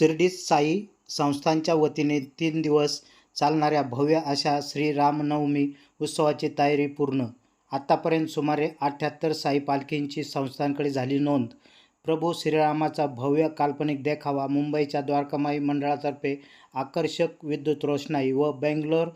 शिर्डीत साई संस्थांच्या वतीने तीन दिवस चालणाऱ्या भव्य अशा श्री रामनवमी उत्सवाची तयारी पूर्ण. आत्तापर्यंत सुमारे अठ्ठ्याहत्तर साई पालखींची संस्थांकडे झाली नोंद. प्रभू श्रीरामाचा भव्य काल्पनिक देखावा मुंबईच्या द्वारकामाई मंडळातर्फे आकर्षक विद्युत रोषणाई व बेंगलोर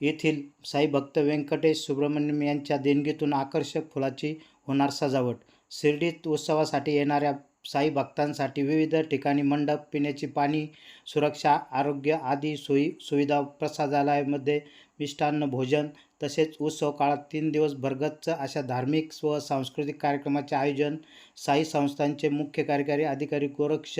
येथील साई भक्त व्यंकटेश सुब्रमण्यम यांच्या देणगीतून आकर्षक फुलाची होणार सजावट. शिर्डीत उत्सवासाठी येणाऱ्या साई भक्तांसाठी विविध ठिकाणी मंडप पिण्याचे पाणी सुरक्षा आरोग्य आदी सोयी सुविधा प्रसादालयामध्ये मिष्टान्न भोजन तसेच उत्सव काळात तीन दिवस भरगच्च अशा धार्मिक व सांस्कृतिक कार्यक्रमाचे आयोजन साई संस्थांचे मुख्य कार्यकारी अधिकारी गोरक्ष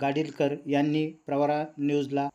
गाडीलकर यांनी प्रवरा न्यूजला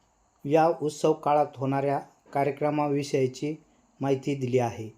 या उत्सव काळात होणाऱ्या कार्यक्रमाविषयीची माहिती दिली आहे.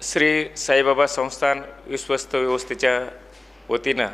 श्री साईबाबा संस्थान विश्वस्त व्यवस्थेच्या वतीनं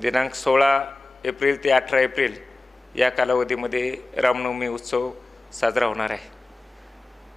दिनांक सोळा एप्रिल ते अठरा एप्रिल या कालावधीमध्ये रामनवमी उत्सव साजरा होणार आहे.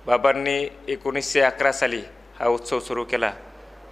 बाबांनी एकोणीसशे अकरा साली हा उत्सव सुरू केला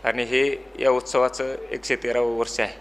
आणि हे या उत्सवाचं एकशे तेरावं वर्ष आहे.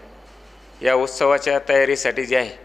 या उत्सवाच्या तयारीसाठी जे आहे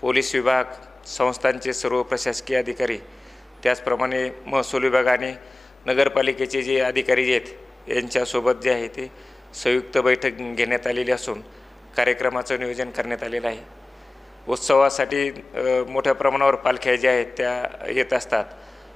पोलीस विभाग संस्थांचे सर्व प्रशासकीय अधिकारी त्याचप्रमाणे महसूल विभाग आणि नगरपालिकेचे जे अधिकारी जे आहेत यांच्यासोबत जे आहे ते संयुक्त बैठक घेण्यात आलेली असून कार्यक्रमाचं नियोजन करण्यात आलेलं आहे. उत्सवासाठी मोठ्या प्रमाणावर पालख्या ज्या आहेत त्या येत असतात.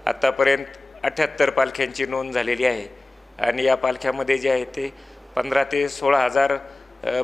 आत्तापर्यंत अठ्ठ्याहत्तर पालख्यांची नोंद झालेली आहे. आणि या पालख्यामध्ये जे आहे ते पंधरा ते सोळा हजार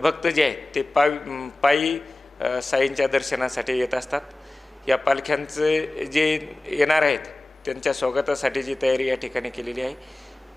भक्त जे आहेत ते पाय पायी साईंच्या दर्शनासाठी येत असतात. या पालख्यांचे जे येणार आहेत त्यांच्या स्वागतासाठी जी तयारी या ठिकाणी केलेली आहे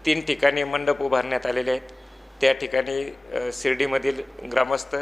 तीन ठिकाणी मंडप उभारण्यात आलेले आहेत. त्या ठिकाणी शिर्डीमधील ग्रामस्थ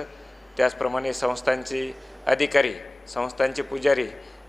त्याचप्रमाणे संस्थांची अधिकारी संस्थांचे पुजारी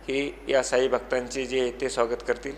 ही या साई भक्तांची जे आहे ते स्वागत करतील.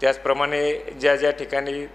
त्याचप्रमाणे ज्या ज्या ठिकाणी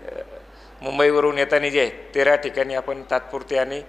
मुंबईवरून येताना जे आहेत तेरा ठिकाणी आपण तात्पुरते आणि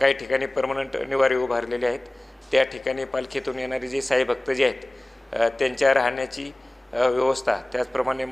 काही ठिकाणी परमनंट निवारे उभारलेले आहेत. त्या ठिकाणी पालखीतून येणारे जे साई भक्त जे आहेत त्यांच्या राहण्याची व्यवस्था त्याचप्रमाणे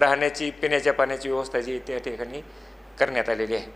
राहण्याची पिण्याच्या पाण्याची व्यवस्था जी त्या ठिकाणी करण्यात आलेली आहे.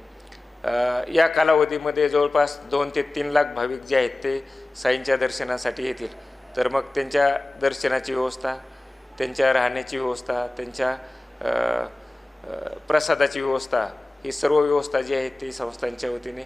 या कालावधीमध्ये जवळपास दोन ते तीन लाख भाविक जे आहेत ते साईंच्या दर्शनासाठी येतील. तर मग त्यांच्या दर्शनाची व्यवस्था त्यांच्या राहण्याची व्यवस्था त्यांच्या प्रसादाची व्यवस्था ही सर्व व्यवस्था जी आहे ती संस्थांच्या वतीने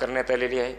करण्यात आलेली आहे.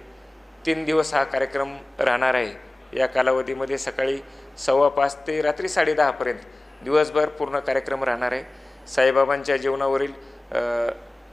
तीन दिवस हा कार्यक्रम राहणार आहे. या कालावधीमध्ये सकाळी सव्वा पाच ते रात्री साडेदहापर्यंत दिवसभर पूर्ण कार्यक्रम राहणार आहे. साईबाबांच्या जीवनावरील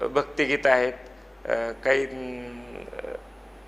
भक्तिगीतं आहेत काही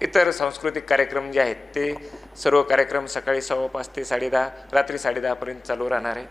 इतर सांस्कृतिक कार्यक्रम जे आहेत ते सर्व कार्यक्रम सकाळी सव्वा पाच ते साडेदहा रात्री साडेदहापर्यंत चालू राहणार आहे.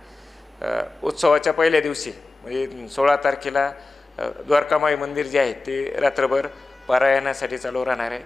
उत्सवाच्या पहिल्या दिवशी म्हणजे सोळा तारखेला द्वारकामाई मंदिर जे आहे ते रात्रभर पारायणासाठी चालू राहणार आहे.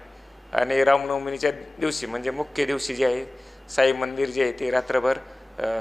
आणि रामनवमीच्या दिवशी म्हणजे मुख्य दिवशी जे आहे साई मंदिर जे आहे ते रात्रभर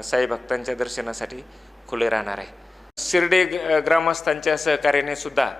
साई भक्तांच्या दर्शनासाठी खुले राहणार आहे. शिर्डे ग्रामस्थांच्या सहकार्याने सुद्धा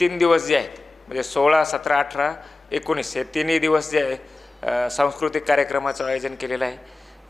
तीन दिवस जे आहेत म्हणजे सोळा सतरा अठरा एकोणीस हे तिन्ही दिवस जे आहे सांस्कृतिक कार्यक्रमाचं आयोजन केलेलं आहे.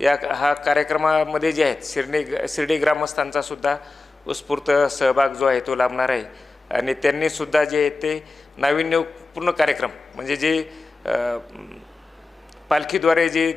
या हा कार्यक्रमामध्ये जे आहेत शिर्डी शिर्डी ग्रामस्थांचा सुद्धा उत्स्फूर्त सहभाग जो आहे तो लाभणार आहे. आणि त्यांनीसुद्धा जे आहे ते नाविन्यपूर्ण कार्यक्रम म्हणजे जे पालखीद्वारे जे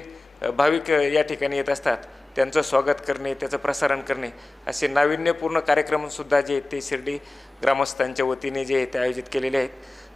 भाविक या ठिकाणी येत असतात त्यांचं स्वागत करणे त्याचं प्रसारण करणे असे नाविन्यपूर्ण कार्यक्रमसुद्धा जे आहेत ते शिर्डी ग्रामस्थांच्या वतीने जे आहे ते आयोजित केलेले आहेत.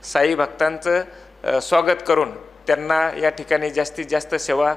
साई भक्तांचं स्वागत करून त्यांना या ठिकाणी जास्तीत जास्त सेवा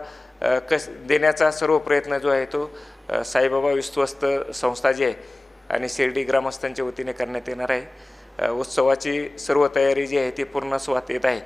कस देण्याचा सर्व प्रयत्न जो आहे तो साईबाबा विश्वस्त संस्था जी आहे आणि शिर्डी ग्रामस्थांच्या वतीने करण्यात येणार आहे. उत्सवाची सर्व तयारी जी आहे ती पूर्ण स्वात येत आहे.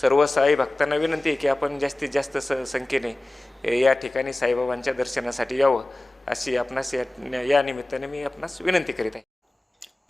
सर्व साई भक्तांना विनंती आहे की आपण जास्तीत जास्त स संख्येने या ठिकाणी साईबाबांच्या दर्शनासाठी यावं अशी आपणास या या निमित्ताने मी आपणास विनंती करीत आहे.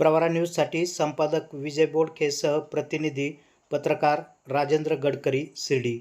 प्रवरा न्यूजसाठी संपादक विजय बोडखेसह प्रतिनिधी पत्रकार राजेंद्र गडकरी शिर्डी.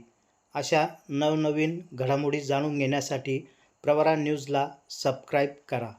अशा नवनवीन घडामोडी जाणून घेण्यासाठी प्रवरा न्यूजला सबस्क्राईब करा.